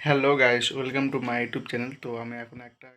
Hello guys welcome to my YouTube channel তো আমি এখন একটা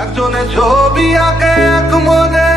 একজনে ছবি আঁকে এক মনে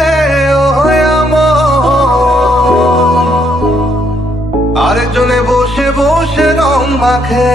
আরেকজনে বসে বসে রং মাখে।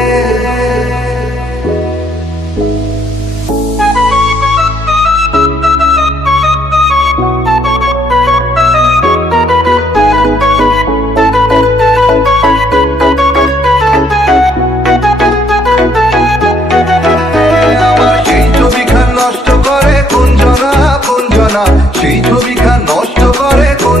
সেই ছবিখান নষ্ট করে কোন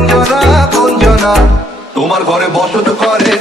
জনা তোমার ঘরে বসত করে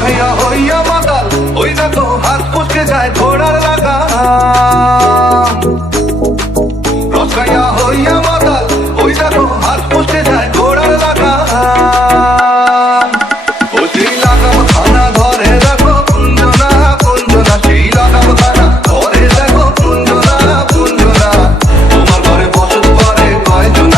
ভাইয়া হইয়া মাতাল ওই দেখো হাত পুষকে যায়